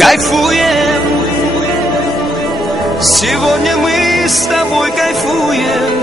Кайфуем. Сегодня мы с тобой кайфуем.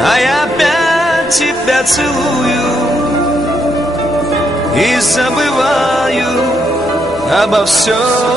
А я опять тебя целую И забываю обо всем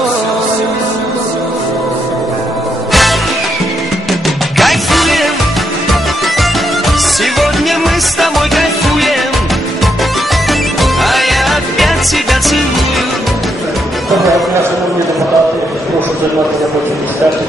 Прошу займатися потім місцевки,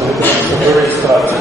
до реєстрації.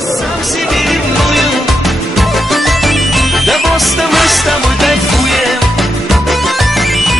Сам себе ревную Да просто мы с тобой кайфуем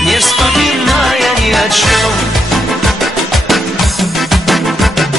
Не вспоминая ни о чем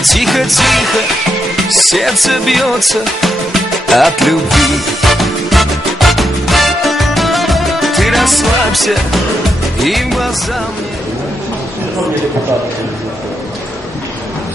Тихо-тихо сердце бьется от любви Ты расслабься и в глаза мне Шановні депутати,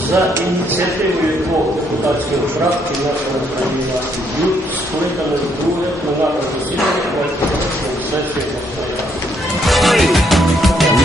за ініціативою двох депутатських фракцій нашого організації БЮТ скликане друге пленарне засідання Кваліфікаційної сесії обласної ради.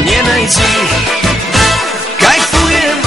не найти Кайфуем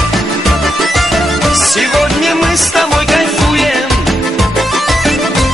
Сегодня мы с тобой кайфуем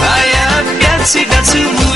А я опять тебя целую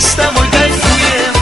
с тобой кайфуем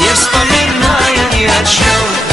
Не вспоминая ни о чем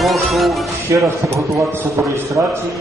Прошу ще раз підготуватися до реєстрації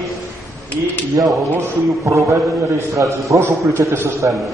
і я оголошую проведення реєстрації. Прошу включити систему.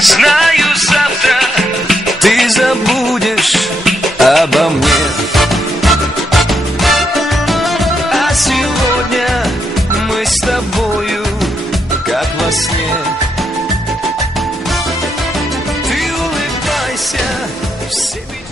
Знаю, завтра ты забудешь обо мне А сегодня мы с тобою, как во сне Ты улыбайся, все ведь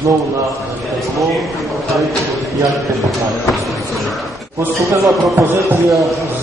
Знову на 35 депутатів. Поступила пропозиція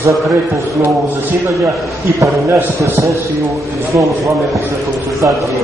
закрити знову засідання і перенести сесію знову з вами після консультації.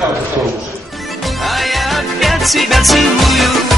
А я опять тебя целую